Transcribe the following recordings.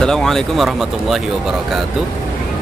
Assalamualaikum warahmatullahi wabarakatuh.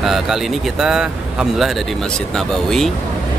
Uh, kali ini kita alhamdulillah ada di Masjid Nabawi.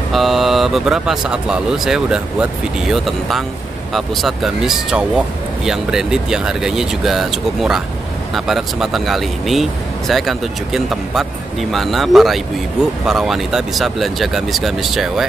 Uh, beberapa saat lalu saya udah buat video tentang uh, pusat gamis cowok yang branded yang harganya juga cukup murah. Nah, pada kesempatan kali ini saya akan tunjukin tempat di mana para ibu-ibu, para wanita bisa belanja gamis-gamis cewek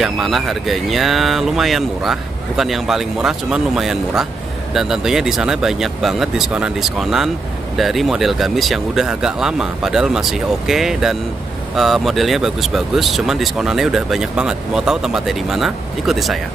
yang mana harganya lumayan murah, bukan yang paling murah, cuman lumayan murah dan tentunya di sana banyak banget diskonan-diskonan dari model gamis yang udah agak lama padahal masih oke okay dan uh, modelnya bagus-bagus cuman diskonannya udah banyak banget mau tahu tempatnya di mana ikuti saya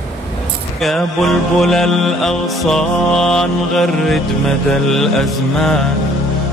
يا بلبل الأغصان غرد مدى الأزمان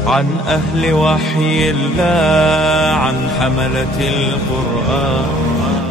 عن أهل وحي الله عن حملة القرآن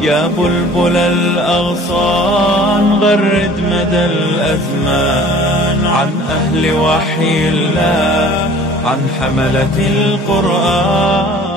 يا بلبل الأغصان غرد مدى الأزمان عن أهل وحي الله عن حملة القرآن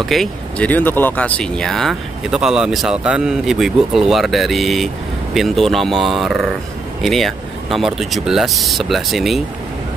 Oke, okay, jadi untuk lokasinya itu kalau misalkan ibu-ibu keluar dari pintu nomor ini ya nomor 17 sebelah sini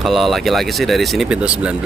kalau laki-laki sih dari sini pintu 19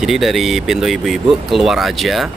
jadi dari pintu ibu-ibu keluar aja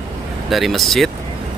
dari masjid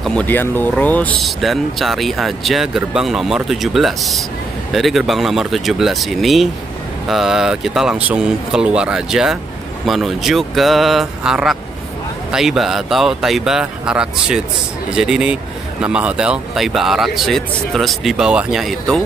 kemudian lurus dan cari aja gerbang nomor 17 dari gerbang nomor 17 ini uh, kita langsung keluar aja menuju ke Arak Taiba atau Taiba Arak Suites. Jadi ini nama hotel Taiba Arak Suites. Terus di bawahnya itu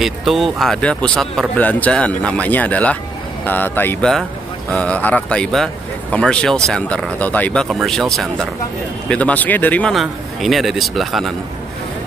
itu ada pusat perbelanjaan. Namanya adalah uh, Taiba uh, Arak Taiba Commercial Center atau Taiba Commercial Center. Pintu masuknya dari mana? Ini ada di sebelah kanan.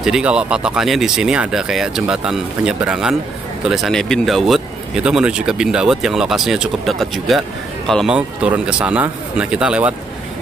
Jadi kalau patokannya di sini ada kayak jembatan penyeberangan. Tulisannya Bin Dawud itu menuju ke Bin Dawud yang lokasinya cukup dekat juga. Kalau mau turun ke sana nah kita lewat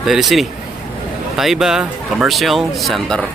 dari sini. Taiba Commercial Center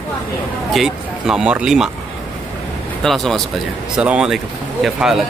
Gate nomor 5 Kita langsung masuk aja. Assalamualaikum. Halak?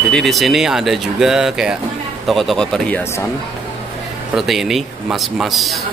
Jadi di sini ada juga kayak toko-toko perhiasan Seperti ini Mas-mas.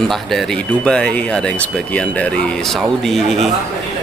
Entah dari Dubai Ada yang sebagian dari Saudi.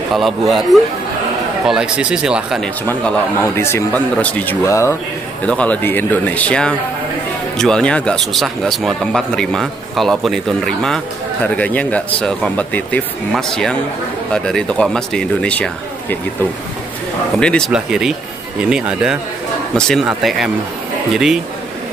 Kalau buat koleksi sih silahkan ya. Cuman kalau mau disimpan terus dijual Itu kalau di Indonesia jualnya agak susah nggak semua tempat nerima. Kalaupun itu nerima harganya nggak sekompetitif emas yang uh, dari toko emas di Indonesia. Kayak gitu. Kemudian di sebelah kiri ini ada mesin ATM jadi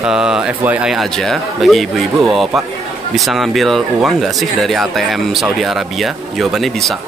uh, FYI aja bagi ibu-ibu bapak bisa ngambil uang nggak sih dari ATM Saudi Arabia? Jawabannya bisa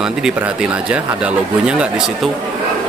nanti diperhatiin aja ada logonya nggak di situ?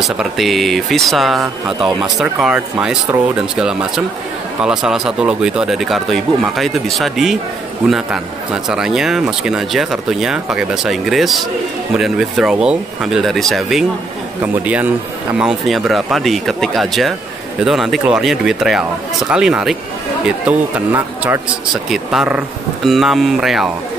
Seperti Visa atau Mastercard, Maestro dan segala macam kalau salah satu logo itu ada di kartu ibu maka itu bisa digunakan. Nah caranya masukin aja kartunya pakai bahasa Inggris kemudian withdrawal ambil dari saving kemudian amountnya berapa diketik aja. Itu nanti keluarnya duit real. Sekali narik itu kena charge sekitar 6 real.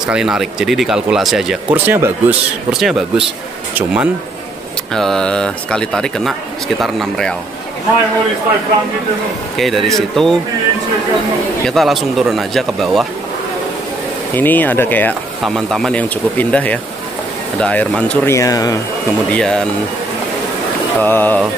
Sekali narik. Jadi dikalkulasi aja. Kursnya bagus. Kursnya bagus. Cuman uh, sekali tarik kena sekitar 6 real. Oke dari situ kita langsung turun aja ke bawah. Ini ada kayak taman-taman yang cukup indah ya. Ada air mancurnya, kemudian uh,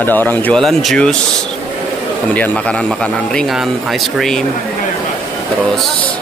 ada orang jualan jus, kemudian makanan-makanan ringan, ice cream, terus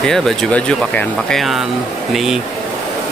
ya baju-baju, pakaian-pakaian. Nih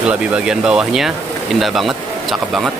lebih bagian bawahnya indah banget, cakep banget.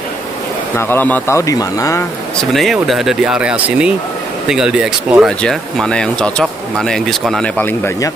Nah kalau mau tahu di mana, sebenarnya udah ada di area sini, tinggal dieksplor aja mana yang cocok, mana yang diskonannya paling banyak.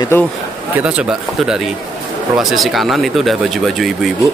Itu kita coba itu dari ruas sisi kanan itu udah baju-baju ibu-ibu,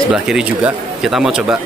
sebelah kiri juga. Kita mau coba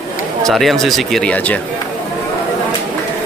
cari yang sisi kiri aja.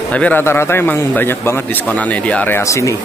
Tapi rata-rata emang banyak banget diskonannya di area sini.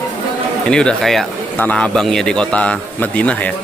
Ini udah kayak tanah abangnya di kota Madinah ya.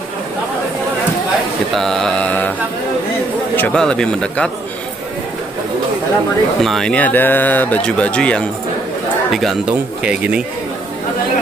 Kita coba lebih mendekat Nah ini ada baju-baju yang digantung kayak gini.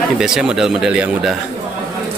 Ini biasanya model-model yang udah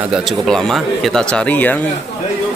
agak cukup lama. Kita cari yang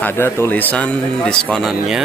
ada tulisan diskonannya.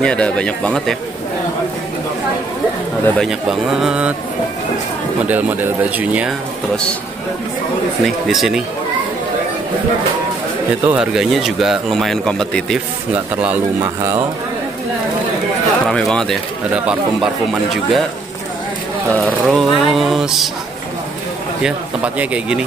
Ini ada banyak banget ya ada banyak banget. Model-model bajunya terus nih di sini. Itu harganya juga lumayan kompetitif nggak terlalu mahal. Rame banget ya ada parfum-parfuman juga. Terus ya tempatnya kayak gini.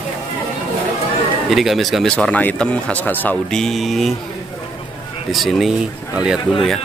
Jadi gamis-gamis warna hitam khas-khas Saudi. Di sini kita lihat dulu ya.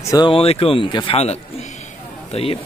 Assalamualaikum, kaf? طيب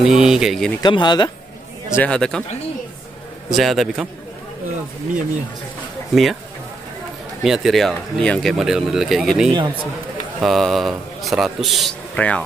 ini kayak gini كم هذا زي هذا كم زي هذا بكم مية مية Mia? Mia Rial. Ini yang kayak model-model kayak gini. eh, 100 real.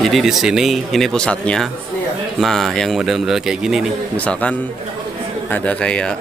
Jadi di sini ini pusatnya. Nah, yang model-model kayak gini nih, misalkan ada kayak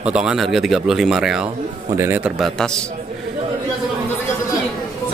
potongan harga 35 real, modelnya terbatas.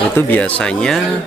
Itu biasanya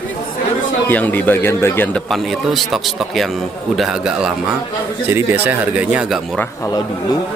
yang di bagian-bagian depan itu stok-stok yang udah agak lama. Jadi biasanya harganya agak murah. Kalau dulu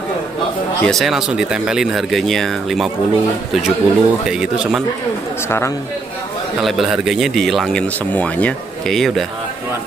biasanya langsung ditempelin harganya 50 70 kayak gitu. Cuman sekarang label harganya dihilangin semuanya. Kayaknya udah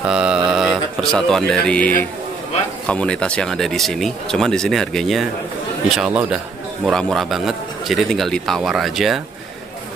eh, persatuan dari komunitas yang ada di sini. Cuman di sini harganya insya Allah udah murah-murah banget. Jadi tinggal ditawar aja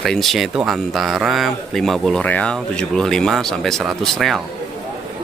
range-nya itu antara 50 real, 75 sampai 100 real.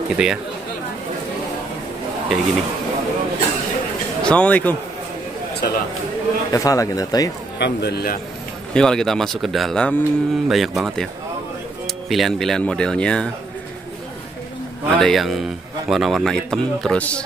Gitu ya. Kayak gini. Assalamualaikum. Salam. Eva lagi datang ya? Alhamdulillah. Ini kalau kita masuk ke dalam banyak banget ya. Pilihan-pilihan modelnya ada yang warna-warna hitam terus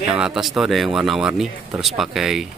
yang atas tuh ada yang warna-warni terus pakai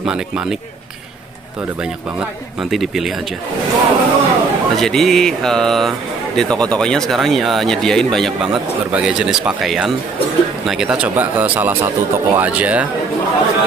manik-manik itu ada banyak banget. Nanti dipilih aja. Nah, jadi eh, di toko-tokonya sekarang eh, nyediain banyak banget berbagai jenis pakaian. Nah kita coba ke salah satu toko aja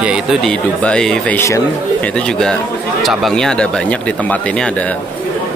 yaitu di Dubai Fashion. Itu juga cabangnya ada banyak di tempat ini ada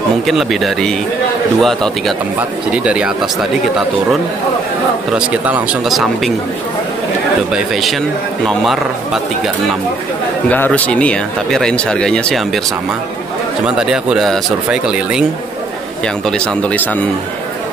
mungkin lebih dari dua atau tiga tempat. Jadi dari atas tadi kita turun terus kita langsung ke samping Dubai Fashion nomor 436 nggak harus ini ya tapi range harganya sih hampir sama. Cuman tadi aku udah survei keliling yang tulisan-tulisan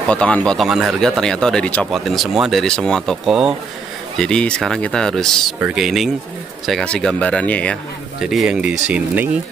potongan-potongan harga ternyata udah dicopotin semua dari semua toko. Jadi sekarang kita harus bargaining. Saya kasih gambarannya ya. Jadi yang di sini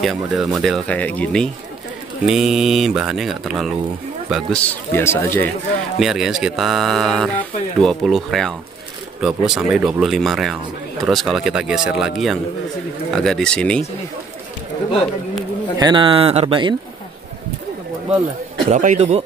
ya model-model kayak gini ini bahannya nggak terlalu bagus biasa aja ya. Ini harganya sekitar 20 real 20 sampai 25 real terus kalau kita geser lagi yang agak di sini Hena Arba'in berapa itu bu?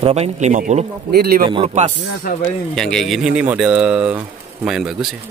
berapa ini? 50? Ini 50 pas. yang kayak gini nih model lumayan bagus ya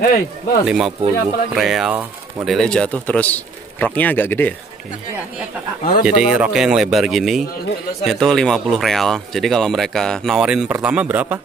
Hei, bos. 50 real modelnya jatuh terus roknya agak gede ya kayaknya. jadi roknya yang lebar gini itu 50 real jadi kalau mereka nawarin pertama berapa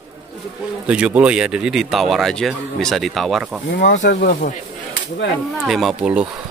70 ya jadi ditawar aja bisa ditawar kok Ini mau saya berapa? 50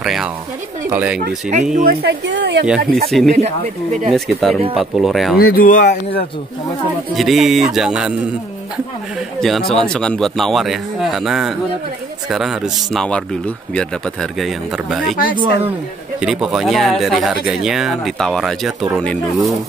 real kalau yang di sini dua saja yang, di sini beda, beda, beda. ini sekitar 40 real Ini dua, ini satu. Jadi jangan jangan sungan-sungan buat nawar ya, karena sekarang harus nawar dulu biar dapat harga yang terbaik. Jadi pokoknya dari harganya ditawar aja turunin dulu.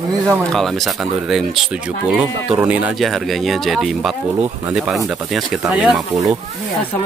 Kalau misalkan tuh range 70, turunin aja harganya jadi 40, nanti paling dapatnya sekitar 50.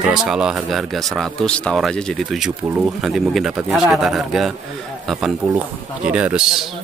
Terus kalau harga-harga 100 tawar aja jadi 70, nanti mungkin dapatnya sekitar harga 80. Jadi harus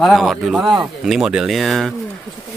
nawar dulu. Ini modelnya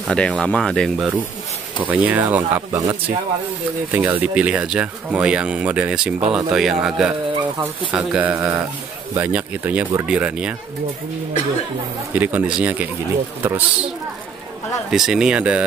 ada yang lama, ada yang baru. Pokoknya lengkap banget sih. Tinggal dipilih aja mau yang modelnya simple atau yang agak agak banyak itunya bordirannya. Jadi kondisinya kayak gini. Terus di sini ada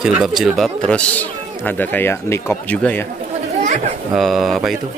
jilbab-jilbab terus ada kayak nikop juga ya. Eh, apa itu?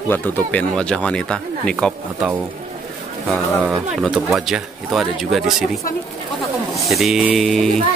buat tutupin wajah wanita, nikop atau eh, penutup wajah itu ada juga di sini. Jadi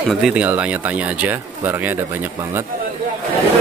nanti tinggal tanya-tanya aja, barangnya ada banyak banget.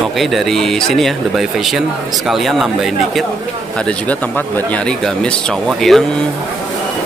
Oke dari sini ya Dubai Fashion sekalian nambahin dikit, ada juga tempat buat nyari gamis cowok yang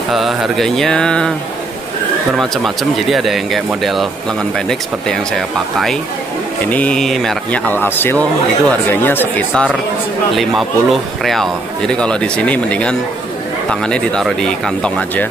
eh, harganya bermacam-macam. Jadi ada yang kayak model lengan pendek seperti yang saya pakai. Ini mereknya Al Asil, itu harganya sekitar 50 real. Jadi kalau di sini mendingan tangannya ditaruh di kantong aja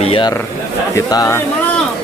biar kita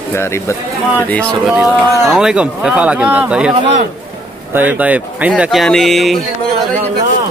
nggak ribet. Jadi suruh di sana. Assalamualaikum. Kaifa lagi Tayyib. Tayyib tayyib. Indak yani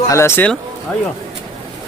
Al Asil? Ayo.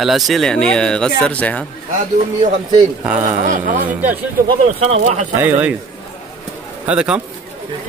الأسيل يعني غسر سيها هذا 150 آه. انت شلته قبل سنه واحد سنه أيوه أيوه هذا كم؟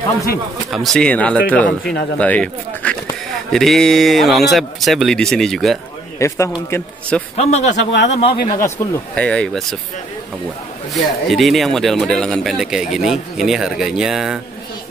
50 50 على اشتريته طول 50 هذا. طيب jadi memang saya saya beli di sini juga Iftah mungkin Suf كم مقاس ابغى هذا ما في مقاس كله Ayo ayo buat Suf Abu. Jadi ini yang model-model lengan pendek kayak gini Ini harganya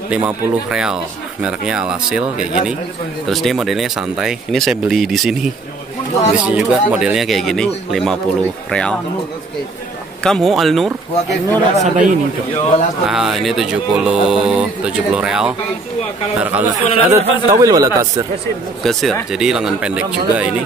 50 real. Mereknya Alasil kayak gini. Terus ini modelnya santai. Ini saya beli di sini. Di sini juga modelnya kayak gini 50 real kamu Al Nur? Al Nur 70 itu. Ah, ini 70 70 real. Ada tawil wala kasir? Kasir. Jadi lengan pendek juga ini.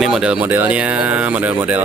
Ini model-modelnya, model-model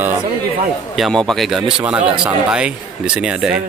yang mau pakai gamis cuman agak santai. Di sini ada ya.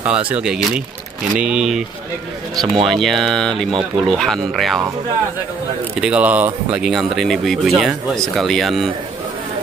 Kalau hasil kayak gini, ini semuanya 50-an real. Jadi kalau lagi nganterin ibu-ibunya sekalian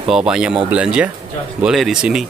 bapaknya mau belanja boleh di sini.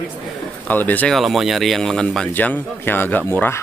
Kalau biasanya kalau mau nyari yang lengan panjang yang agak murah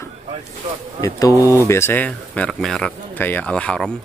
itu biasanya merek-merek kayak Al Haram.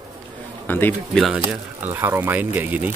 Nanti bilang aja Al Haramain kayak gini.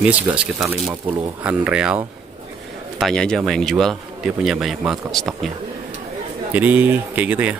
Ini juga sekitar 50-an real. Tanya aja sama yang jual dia punya banyak banget kok stoknya. Jadi kayak gitu ya.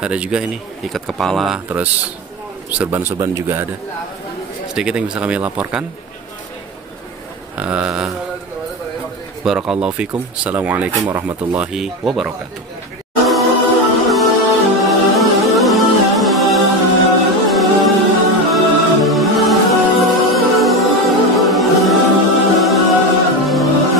Ada juga ini ikat kepala terus serban-serban juga ada. Sedikit yang bisa kami laporkan Eh, Barakallahu fikum. Assalamualaikum warahmatullahi wabarakatuh